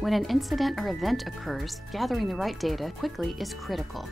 When an incident or event occurs, gathering the right data quickly is critical.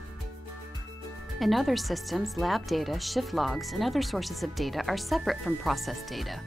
In other systems, lab data, shift logs, and other sources of data are separate from process data.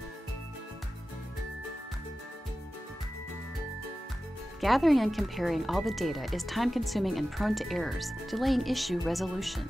Gathering and comparing all the data is time-consuming and prone to errors, delaying issue resolution.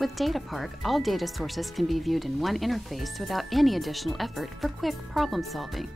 With dataPARC, all data sources can be viewed in one interface without any additional effort for quick problem solving.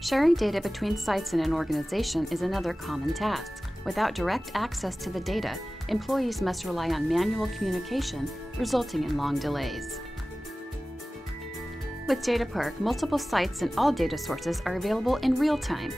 Sharing data between sites in an organization is another common task. Without direct access to the data, employees must rely on manual communication, resulting in long delays. With dataPARC, multiple sites and all data sources are available in real time.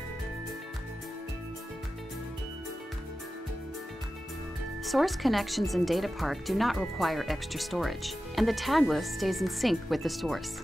Source connections in dataPARC do not require extra storage, and the tag list stays in sync with the source.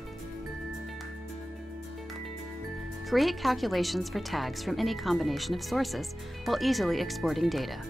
Create calculations for tags from any combination of sources while easily exporting data.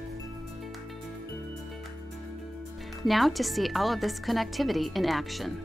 Now to see all of this connectivity in action.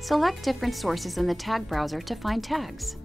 Select different sources in the tag browser to find tags.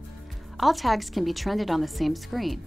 All tags can be trended on the same screen.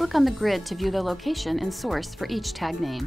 Click on the grid to view the location and source for each tag name.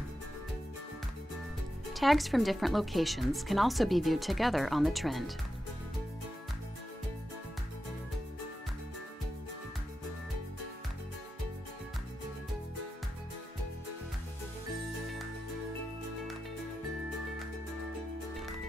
Tags from different locations can also be viewed together on the trend.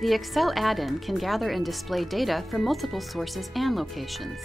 The Excel add-in can gather and display data from multiple sources and locations.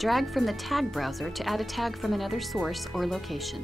Drag from the tag browser to add a tag from another source or location.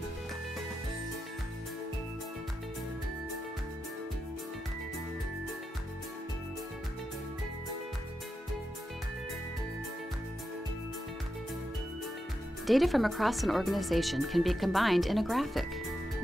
Data from across an organization can be combined in a graphic.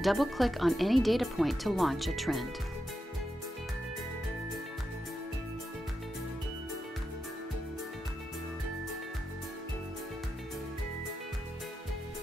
Double-click on any data point to launch a trend.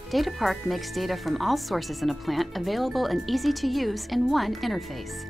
dataPARC makes data from all sources in a plant available and easy to use in one interface.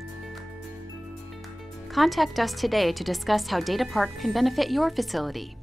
Contact us today to discuss how dataPARC can benefit your facility.